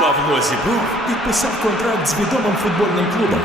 Павло Зібров підписав контракт з відомим футбольним клубом.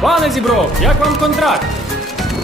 Пане Зібров, як вам контракт?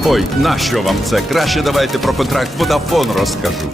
Ой, нащо вам це? Краще давайте про контракт Водафон розкажу.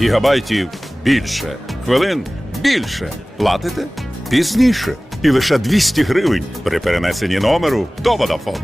Гігабайтів більше. Хвилин більше. Платите? Пізніше. І лише 200 гривень при перенесенні номеру до Водафон.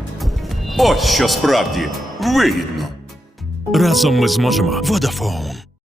Ось що справді вигідно. Разом ми зможемо. Водафон.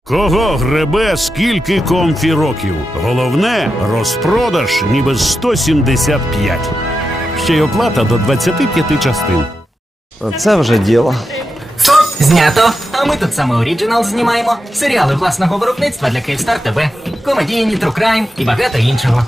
Кого гребе, скільки комфі років? Головне розпродаж ніби 175. Ще й оплата до 25 частин. Це вже діло. Знято. А ми тут саме Оріджинал знімаємо. Серіали власного виробництва для Київстар ТВ, комедійні, Crime і багато іншого.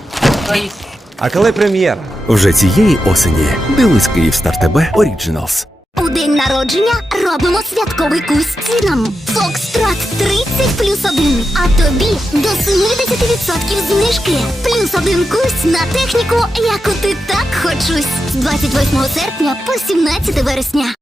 Ой, А коли прем'єра? Вже цієї осені дивись Київстар ТБ Оріджиналс. У день народження робимо святковий кусь цінам. Фокстрот 30 плюс 1, а тобі до 70% знижки. Плюс один кусь на техніку, яку ти так хочусь. З 28 серпня по 17 вересня.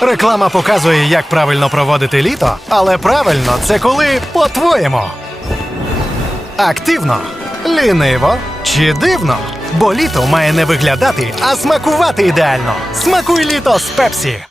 Реклама показує, як правильно проводити літо, але правильно це коли по-твоєму. Активно, ліниво чи дивно. Бо літо має не виглядати, а смакувати ідеально. Смакуй літо з Пепсі.